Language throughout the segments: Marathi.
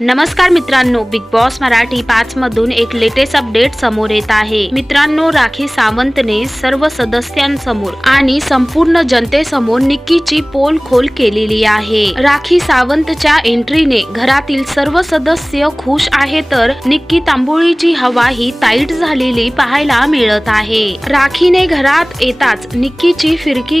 नमस्कार मित्रांनो बिग बॉस मराठी पाच मधून एक लेटेस्ट अपडेट समोर येत आहे. मित्रांनो राखी सावंतने सर्व सदस्यांसमोर आणि संपूर्ण जनतेसमोर निक्कीची पोल खोल केलेली आहे. राखी सावंतच्या एंट्रीने घरातील सर्व सदस्य खुश आहे तर निक्की तांबोळीची हवा ही टाईट झालेली पाहायला मिळत आहे. राखीने घरात येताच निक्कीची फिरकी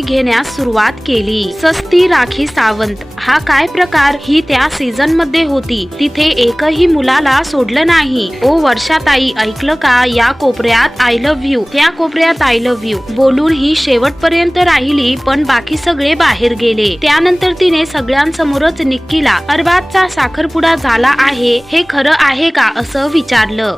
घेण्यास सुरुवात केली. सस्ती राखी सावंत हा काय प्रकार? ही त्या सीझनमध्ये होती. तिथे एकही मुलाला सोडलं नाही. ओ वर्षाताई ऐकलं का? या कोपऱ्यात आय लव्ह यू त्या कोपऱ्यात आय लव्ह यू बोलून ही शेवटपर्यंत राहिली पण बाकी सगळे बाहेर गेले. त्यानंतर तिने सगळ्यांसमोरच निक्कीला अरबाजचा साखरपुडा झाला आहे. हे खरं आहे का? असं विचारलं.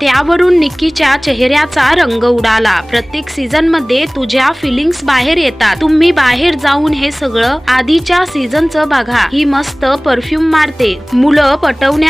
त्यावरून निक्कीच्या चेहऱ्याचा रंग उडाला. प्रत्येक सीझनमध्ये तुझ्या फिलिंग्स बाहेर येतात. तुम्ही बाहेर जाऊन हे सगळं आधीच्या सीझनचं बघा. ही मस्त परफ्यूम मारते. मुलं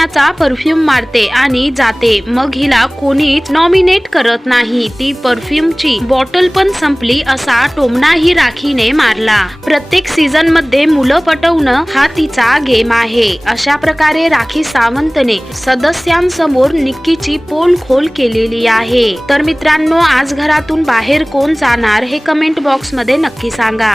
पटवण्याचा परफ्यूम मारते आणि जाते. मग हिला कोणीच नॉमिनेट करत नाही. ती परफ्यूमची बॉटल पण संपली असा टोमणाही राखीने मारला. प्रत्येक सीझनमध्ये मुलं पटवणं हा तिचा गेम आहे. अशा प्रकारे राखी सावंतने सदस्यांसमोर निक्कीची पोल खोल केलेली आहे. तर मित्रांनो आज घरातून बाहेर कोण जाणार हे कमेंट बॉक्समध्ये नक्की सांगा.